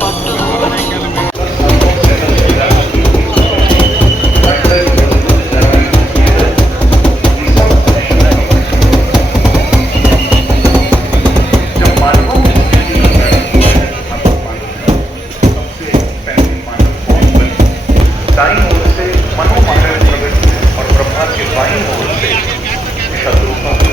পাঠ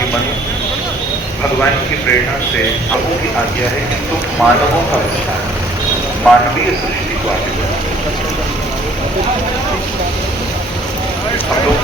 कि मनु भगवान की प्रेरणा से प्रभु की आज्ञा है कि तुम मानवों का विस्तार मानवीय सृष्टि को आगे बढ़ाओ। हम लोग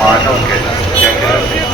मानव कहते हैं, क्या कहते हैं?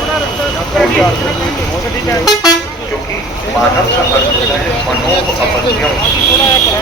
क्योंकि मानव का अर्थ होता है मनोभ अपत्यम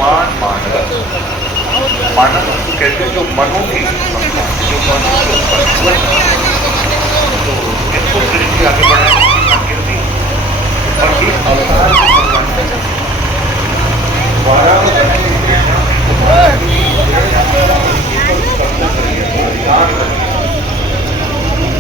मान मानव मानव कहते हैं जो मनो की जो मनो के ऊपर सृष्टि आगे बढ़ाने की और अवतार भगवान की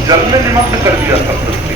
जल में निमग्न कर दिया था पृथ्वी।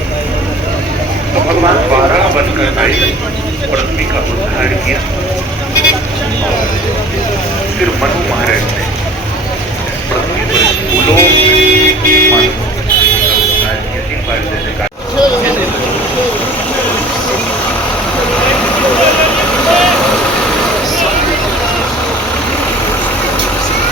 तो भगवान बारह बनकर आए पृथ्वी का उद्धार किया। फिर मनु महाराज ने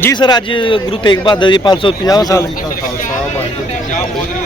ਜੀ ਸਰ ਅੱਜ ਗੁਰੂ ਤੇਗ ਬਹਾਦਰ ਜੀ 550 ਸਾਲ ਜੀ ਕਾ ਖਾਲਸਾ ਵਾਹਿਗੁਰੂ ਜੀ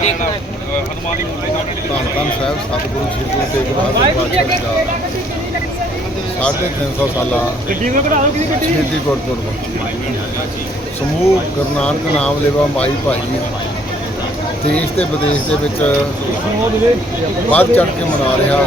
ਕੀ ਫਤਿਹ ਧੰਨ ਧੰਨ ਸਾਹਿਬ ਸਤਿਗੁਰੂ ਸ੍ਰੀ ਗੁਰੂ ਤੇਗ ਬਹਾਦਰ ਜੀ ਦਾ ਸਾਢੇ ਤਿੰਨ ਸੌ ਸਾਲਾ ਸ਼ਹੀਦੀ ਗੁਰਪੁਰਬ ਸਮੂਹ ਗੁਰੂ ਨਾਨਕ ਨਾਮ ਲੇਵਾ ਮਾਈ ਭਾਈ ਦੇਸ਼ ਤੇ ਵਿਦੇਸ਼ ਦੇ ਵਿੱਚ ਵੱਧ ਚੜ ਕੇ ਮਨਾ ਰਿਹਾ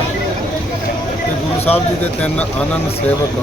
ਤੇ ਗੁਰੂ ਸਾਹਿਬ ਜੀ ਦੇ ਤਿੰਨ ਆਨੰਦ ਸੇਵਕ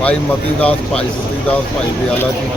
ਭਾਈ ਮਤੀ ਦਾਸ, ਭਾਈ ਸਤੀ ਦਾਸ, ਭਾਈ ਦਿਆਲਾ ਜੀ।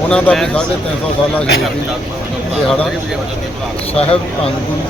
ਉਹਨਾਂ ਦਾ ਵੀ 350 ਸਾਲਾ ਸ਼ਹੀਦੀ ਦਿਹਾੜਾ ਸਾਹਿਬ ਧੰਨ ਗੁਰੂ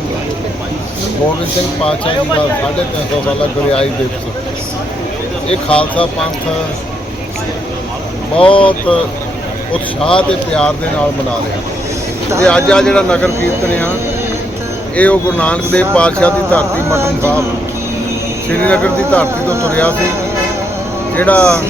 ਗੋਬਿੰਦ ਸਿੰਘ ਪਾਤਸ਼ਾਹ ਜੀ ਦਾ 350 ਸਾਲਾ ਗੁਰਿਆਈ ਦਿਵਸ। ਇਹ ਖਾਲਸਾ ਪੰਥ ਬਹੁਤ ਉਤਸ਼ਾਹ ਤੇ ਪਿਆਰ ਦੇ ਨਾਲ ਮਨਾ ਰਿਹਾ। ਤੇ ਅੱਜ ਆ ਜਿਹੜਾ ਨਗਰ ਕੀਰਤਨ ਆ, ਇਹ ਉਹ ਗੁਰੂ ਨਾਨਕ ਦੇਵ ਪਾਤਸ਼ਾਹ ਦੀ ਧਰਤੀ ਮਟਨ ਸਾਹਿਬ ਸ਼੍ਰੀਨਗਰ ਦੀ ਧਰਤੀ ਤੋਂ ਤੁਰਿਆ ਸੀ। ਜਿਹੜਾ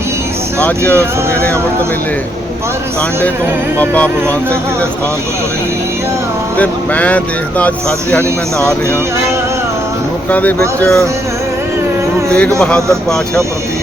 ਅੱਜ ਸਵੇਰੇ ਅੰਮ੍ਰਿਤ ਵੇਲੇ ਕਾਂਡੇ ਤੋਂ ਬਾਬਾ ਬਲਵੰਤ ਸਿੰਘ ਜੀ ਦੇ ਸਥਾਨ ਤੋਂ ਤੁਰੇ ਸੀ। ਤੇ ਮੈਂ ਦੇਖਦਾ ਅੱਜ ਸਾਰੀ ਦਿਹਾੜੀ ਮੈਂ ਨਾਲ ਰਿਹਾ। ਲੋਕਾਂ ਦੇ ਵਿੱਚ ਗੁਰੂ ਤੇਗ ਬਹਾਦਰ ਪਾਤਸ਼ਾਹ ਪ੍ਰਤੀ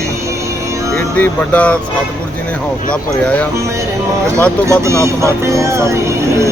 ਏਡੀ ਵੱਡਾ ਸਤਿਗੁਰੂ ਜੀ ਨੇ ਹੌਸਲਾ ਭਰਿਆ ਆ। ਕਿ ਵੱਧ ਤੋਂ ਵੱਧ ਨਤਮਸਤਕ ਨੂੰ ਸਤਿਗੁਰੂ ਜੀ ਦੇ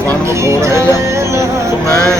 ਸਨਮੁਖ ਹੋ ਰਹੇ ਆ। ਸੋ ਮੈਂ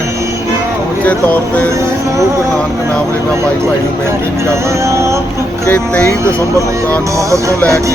ਸਮੁੱਚੇ ਤੌਰ ਤੇ ਸਮੂਹ ਗੁਰੂ ਨਾਨਕ ਨਾਮ ਲੈਵਾ ਭਾਈ ਭਾਈ ਨੂੰ ਬੇਨਤੀ ਵੀ ਕਰਦਾ। ਕਿ 23 ਦਸੰਬਰ ਦਾ ਨਵੰਬਰ ਤੋਂ ਲੈ ਕੇ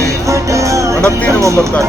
29 ਨਵੰਬਰ ਤੱਕ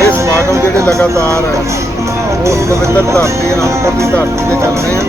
ਇਹ ਸਮਾਗਮ ਜਿਹੜੇ ਲਗਾਤਾਰ ਉਸ ਪਵਿੱਤਰ ਧਰਤੀ ਅਨੰਦਪੁਰ ਦੀ ਧਰਤੀ ਤੇ ਚੱਲ ਰਹੇ ਆ।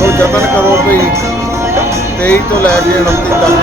ਸੋ ਯਤਨ ਕਰੋ ਵੀ 23 ਤੋਂ ਲੈ ਕੇ 29 ਤੱਕ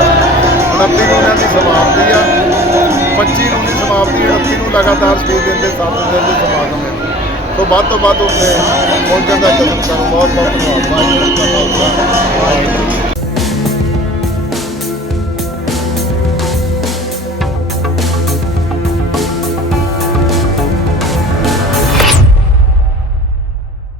29 ਨੂੰ ਇਹਨਾਂ ਦੀ ਸਮਾਪਤੀ ਆ 25 ਨੂੰ ਦੀ ਸਮਾਪਤੀ 29 ਨੂੰ ਲਗਾਤਾਰ 6 ਦਿਨ ਦੇ 7 ਦਿਨ ਦੇ ਸਮਾਗਮ ਹੈ ਸੋ ਵੱਧ ਤੋਂ ਵੱਧ ਉੱਥੇ ਪਹੁੰਚਣ ਦਾ ਯਤਨ ਕਰੋ। ਬਹੁਤ ਬਹੁਤ ਧੰਨਵਾਦ। ਵਾਹਿਗੁਰੂ ਜੀ ਕਾ ਖਾਲਸਾ।